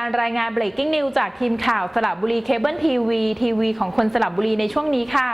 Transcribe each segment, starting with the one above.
การรายงาน breaking news จากทีมข่าวสระบุรีเคเบิลทีวีทีวีของคนสระบุรีในช่วงนี้ค่ะ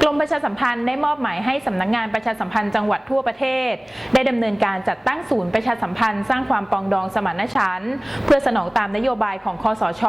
กรมประชาสัมพันธ์ได้มอบหมายให้สำนักงานประชาสัมพันธ์จังหวัดทั่วประเทศ ได้ดำเนินการจัดตั้งศูนย์ประชาสัมพันธ์สร้างความปองดองสมานฉันท์เพื่อสนองตามนโยบายของคอสช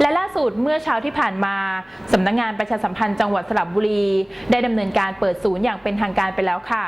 และล่าสุดเมื่อเช้าที่ผ่านมาสำนักงานประชาสัมพันธ์จังหวัดสระบุรี ได้ดำเนินการเปิดศูนย์อย่างเป็นทางการไปแล้วค่ะ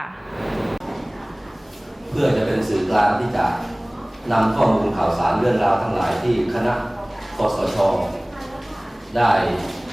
เพื่อจะเป็นสื่อกลางที่จะ นำข้อมูลข่าวสารเรื่องราวทั้งหลายที่คณะกสชได้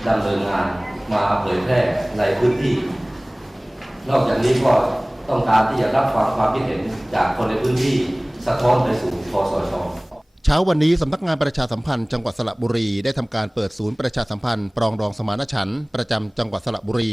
ดำเนินงานมาเผยแพร่ในพื้นที่ นอกจากนี้ก็ต้องการที่จะรับฟังความคิดเห็นจากคนในพื้นที่สะท้อนไปสู่กสชเช้าวันนี้สำนักงานประชาสัมพันธ์จังหวัดสระบุรีได้ทำการเปิดศูนย์ประชาสัมพันธ์ปรองดองสมานฉันท์ประจำจังหวัดสระบุรี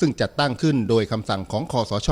ซึ่งจัดตั้งขึ้นโดยคำสั่งของคอสช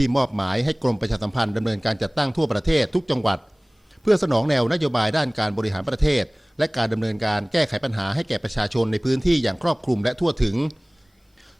ที่มอบหมายให้กรมประชาสัมพันธ์ดำเนินการจัดตั้งทั่วประเทศทุกจังหวัด เพื่อสนองแนวนโยบายด้านการบริหารประเทศ และการดำเนินการแก้ไขปัญหาให้แก่ประชาชนในพื้นที่อย่างครอบคลุมและทั่วถึง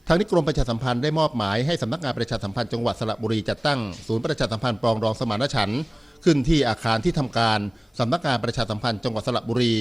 ทางนี้กรมประชาสัมพันธ์ได้มอบหมายให้สำนักงานประชาสัมพันธ์จังหวัดสระบุรีจัดตั้งศูนย์ประชาสัมพันธ์ปรองดองสมานฉันท์ขึ้นที่อาคารที่ทำการสำนักงานประชาสัมพันธ์จังหวัดสระบุรี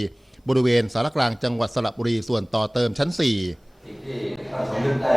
บริเวณสารกลางจังหวัดสระบุรีส่วนต่อเติมชั้น4สิ่งที่ท่านสมนึกได้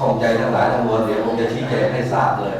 ข้องใจทั้งหลายทั้งมวลเดี๋ยวผมจะชี้แจงให้ทราบเลย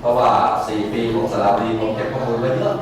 เพราะว่า 4 ปีของสระบุรีผมเก็บข้อมูลไว้เยอะ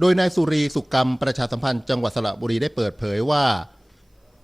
โดยนายสุรีสุกกรรมประชาสัมพันธ์จังหวัดสระบุรีได้เปิดเผยว่า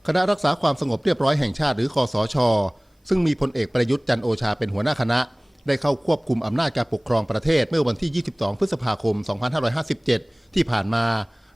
คณะรักษาความสงบเรียบร้อยแห่งชาติหรือคอสช ซึ่งมีพลเอกประยุทธ์จันโอชาเป็นหัวหน้าคณะ ได้เข้าควบคุมอำนาจการปกครองประเทศเมื่อวันที่ 22 พฤษภาคม 2557 ที่ผ่านมา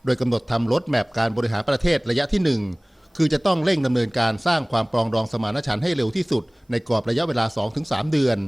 โดยกำหนดทำรถแมพการบริหารประเทศระยะที่ 1 คือจะต้องเร่งดำเนินการสร้างความปรองดองสมานฉันท์ให้เร็วที่สุด ในกรอบระยะเวลา 2-3 เดือน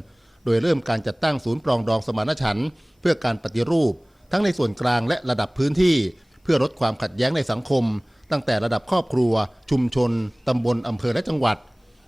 โดยเริ่มการจัดตั้งศูนย์ปรองดองสมานฉันท์เพื่อการปฏิรูป ทั้งในส่วนกลางและระดับพื้นที่ เพื่อลดความขัดแย้งในสังคม ตั้งแต่ระดับครอบครัว ชุมชนตำบลอำเภอและจังหวัด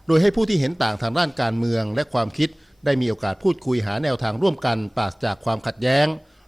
โดยให้ผู้ที่เห็นต่างทางด้านการเมืองและความคิด ได้มีโอกาสพูดคุยหาแนวทางร่วมกันปราศจากความขัดแย้ง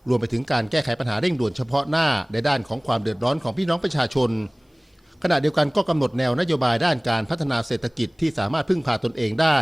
รวมไปถึงการแก้ไขปัญหาเร่งด่วนเฉพาะหน้าในด้านของความเดือดร้อนของพี่น้องประชาชน ขณะเดียวกันก็กำหนดแนวนโยบายด้านการพัฒนาเศรษฐกิจที่สามารถพึ่งพาตนเองได้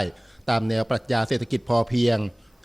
ตามแนวปรัชญาเศรษฐกิจพอเพียง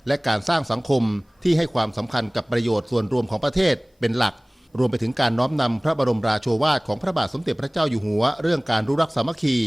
และการสร้างสังคมที่ให้ความสำคัญกับประโยชน์ส่วนรวมของประเทศเป็นหลัก รวมไปถึงการน้อมนำพระบรมราโชวาทของพระบาทสมเด็จพระเจ้าอยู่หัว เรื่องการรู้รักสามัคคี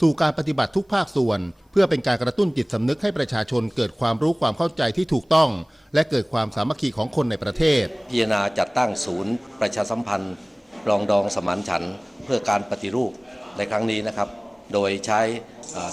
สู่การปฏิบัติทุกภาคส่วน เพื่อเป็นการกระตุ้นจิตสำนึกให้ประชาชนเกิดความรู้ความเข้าใจที่ถูกต้อง และเกิดความสามัคคีของคนในประเทศ พิจารณาจัดตั้งศูนย์ ประชาสัมพันธ์รองดองสมานฉันท์ พื่อการปฏิรูปในครั้งนี้นะครับ โดยใช้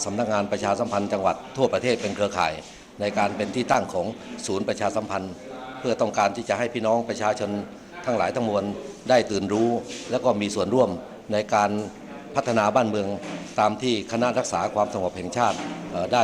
สำนักงานประชาสัมพันธ์จังหวัดทั่วประเทศเป็นเครือข่าย ในการเป็นที่ตั้งของศูนย์ประชาสัมพันธ์ เพื่อต้องการที่จะให้พี่น้องประชาชนทั้งหลายทั้งมวลได้ตื่นรู้ และก็มีส่วนร่วมในการพัฒนาบ้านเมืองตามที่คณะรักษาความสงบแห่งชาติได้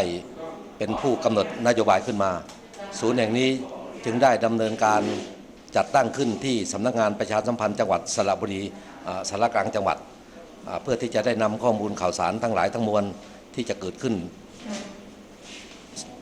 เป็นผู้กำหนดนโยบายขึ้นมา ศูนย์แห่งนี้จึงได้ดำเนินการ จัดตั้งขึ้นที่สำนักงานประชาสัมพันธ์จังหวัดสระบุรีสารกลางจังหวัด เพื่อที่จะได้นำข้อมูลข่าวสารทั้งหลายทั้งมวลที่จะเกิดขึ้น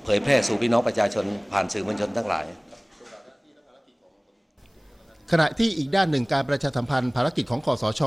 เผยแพร่สู่พี่น้องประชาชนผ่านสื่อมวลชนทั้งหลายขณะที่อีกด้านหนึ่งการประชาสัมพันธ์ภารกิจของคอสช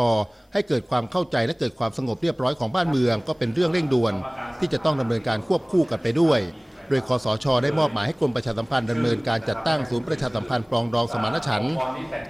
ให้เกิดความเข้าใจและเกิดความสงบเรียบร้อยของบ้านเมือง ก็เป็นเรื่องเร่งด่วน ที่จะต้องดำเนินการควบคู่กันไปด้วย โดยคอสช ได้มอบหมายให้กรมประชาสัมพันธ์ดำเนินการจัดตั้งศูนย์ประชาสัมพันธ์ปรองดองสมานฉันท์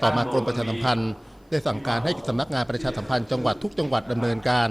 ต่อมากรมประชาสัมพันธ์ได้สั่งการให้สำนักงานประชาสัมพันธ์จังหวัดทุกจังหวัดดำเนินการ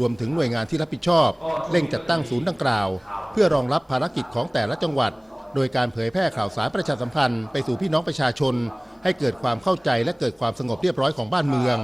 รวมถึงหน่วยงานที่รับผิดชอบ เร่งจัดตั้งศูนย์ดังกล่าว เพื่อรองรับภารกิจของแต่ละจังหวัด โดยการเผยแพร่ข่าวสารประชาสัมพันธ์ไปสู่พี่น้องประชาชน ให้เกิดความเข้าใจและเกิดความสงบเรียบร้อยของบ้านเมือง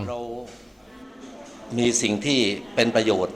มีสิ่งที่เป็นประโยชน์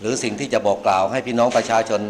หรือสิ่งที่จะบอกกล่าวให้พี่น้องประชาชน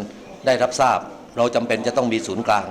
ได้รับทราบ เราจำเป็นจะต้องมีศูนย์กลาง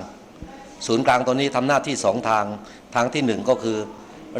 ศูนย์กลางตัวนี้ทำหน้าที่สองทางทางที่หนึ่งก็คือ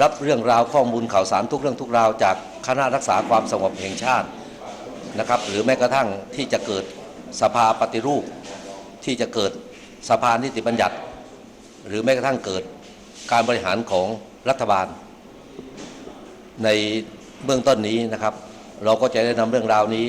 รับเรื่องราวข้อมูลข่าวสารทุกเรื่องทุกราว จากคณะรักษาความสงบแห่งชาตินะครับ หรือแม้กระทั่งที่จะเกิดสภาปฏิรูป ที่จะเกิดสภานิติบัญญัติ หรือแม้กระทั่งเกิดการบริหารของรัฐบาล ในเบื้องต้นนี้นะครับ เราก็จะได้นำเรื่องราวนี้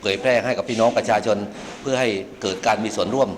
เผยแพร่ให้กับพี่น้องประชาชน เพื่อให้เกิดการมีส่วนร่วม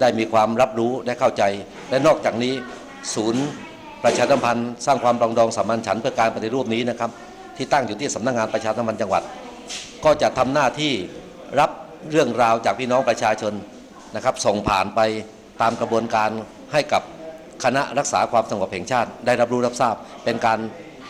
ได้มีความรับรู้ได้เข้าใจ และนอกจากนี้ศูนย์ประชาสัมพันธ์สร้างความปรองดองสามัญฉันเพื่อการปฏิรูปนี้นะครับ ที่ตั้งอยู่ที่สำนักงานประชาสัมพันธ์จังหวัด ก็จะทำหน้าที่รับเรื่องราวจากพี่น้องประชาชนนะครับส่งผ่านไปตามกระบวนการให้กับคณะรักษาความสงบแห่งชาติ ได้รับรู้รับทราบ เป็นการ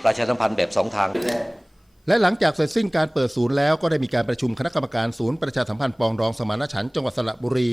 ประชาสัมพันธ์แบบสองทาง และหลังจากเสร็จสิ้นการเปิดศูนย์แล้วก็ได้มีการประชุมคณะกรรมการศูนย์ประชาสัมพันธ์ปองดองสมานฉันท์จังหวัดสระบุรี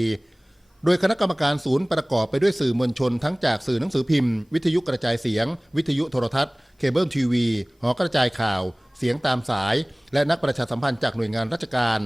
โดยคณะกรรมการศูนย์ประกอบไปด้วยสื่อมวลชน ทั้งจากสื่อหนังสือพิมพ์ วิทยุกระจายเสียง วิทยุโทรทัศน์ เคเบิลทีวี หอกระจายข่าว เสียงตามสาย และนักประชาสัมพันธ์จากหน่วยงานราชการ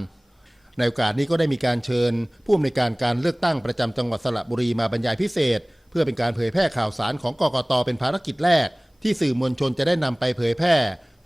ในโอกาสนี้ก็ได้มีการเชิญ ผู้อำนวยการการเลือกตั้งประจำจังหวัดสระบุรีมาบรรยายพิเศษ เพื่อเป็นการเผยแพร่ข่าวสารของกกตเป็นภารกิจแรก ที่สื่อมวลชนจะได้นำไปเผยแพร่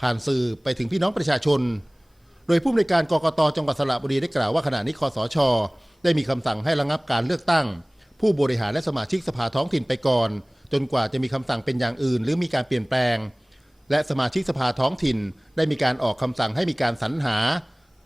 ผ่านสื่อไปถึงพี่น้องประชาชน โดยผู้อำนวยการกกตจังหวัดสระบุรีได้กล่าวว่าขณะนี้คอสช ได้มีคำสั่งให้ระงับการเลือกตั้ง ผู้บริหารและสมาชิกสภาท้องถิ่นไปก่อน จนกว่าจะมีคำสั่งเป็นอย่างอื่น หรือมีการเปลี่ยนแปลง และสมาชิกสภาท้องถิ่น ได้มีการออกคำสั่งให้มีการสรรหา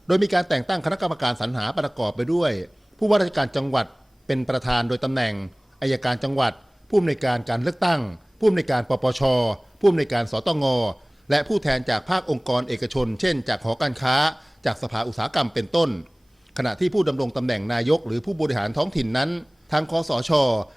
โดยมีการแต่งตั้งคณะกรรมการสรรหาประกอบไปด้วย ผู้ว่าราชการจังหวัดเป็นประธานโดยตำแหน่งอายการจังหวัด ผู้อำนวยการการเลือกตั้ง ผู้อำนวยการปปช ผู้อำนวยการสตง และผู้แทนจากภาคองค์กรเอกชน เช่น จากหอการค้า จากสภาอุตสาหกรรมเป็นต้น ขณะที่ผู้ดำรงตำแหน่งนายกหรือผู้บริหารท้องถิ่นนั้น ทางคอสช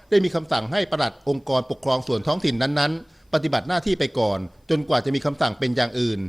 ได้มีคำสั่งให้ปลัดองค์กรปกครองส่วนท้องถิ่นนั้นๆ ปฏิบัติหน้าที่ไปก่อน จนกว่าจะมีคำสั่งเป็นอย่างอื่น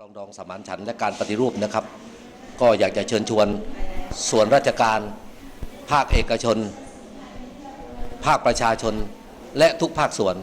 รองดองสมานฉันและการปฏิรูปนะครับ ก็อยากจะเชิญชวนส่วนราชการ ภาคเอกชน ภาคประชาชนและทุกภาคส่วน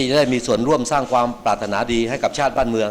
ที่จะได้มีส่วนร่วมสร้างความปรารถนาดีให้กับชาติบ้านเมือง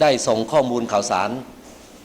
ได้ส่งข้อมูลข่าวสาร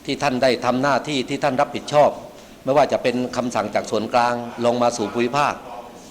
ที่ท่านได้ทำหน้าที่ที่ท่านรับผิดชอบ ไม่ว่าจะเป็นคำสั่งจากส่วนกลางลงมาสู่ภูมิภาค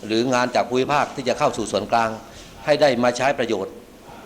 หรืองานจากภูมิภาคที่จะเข้าสู่ส่วนกลาง ให้ได้มาใช้ประโยชน์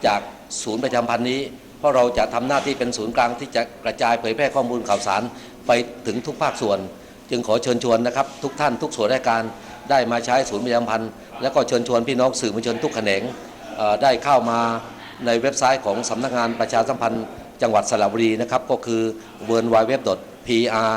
จากศูนย์ประจำพันธ์นี้ เพราะเราจะทำหน้าที่เป็นศูนย์กลางที่จะกระจายเผยแพร่ข้อมูลข่าวสารไปถึงทุกภาคส่วน จึงขอเชิญชวนนะครับ ทุกท่านทุกส่วนราชการได้มาใช้ศูนย์ประจำพันธ์แล้วก็เชิญชวนพี่น้องสื่อมวลชนทุกแขนง ได้เข้ามาในเว็บไซต์ของสำนักงานประชาสัมพันธ์จังหวัดสระบุรีนะครับก็คือ w w w p r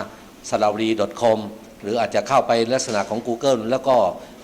s r a b u r i com หรืออาจจะเข้าไปลักษณะของ Google แล้วก็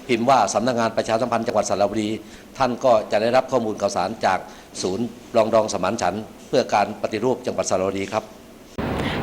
พิมพ์ว่าสำนักงานประชาสัมพันธ์จังหวัดสระบุรี ท่านก็จะได้รับข้อมูลข่าวสารจากศูนย์รองดองสมานฉันเพื่อการปฏิรูปจังหวัดสระบุรีครับ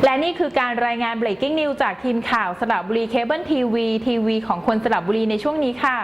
และนี่คือการรายงาน breaking news จากทีมข่าวสระบุรีเคเบิลทีวีทีวีของคนสระบุรีในช่วงนี้ค่ะ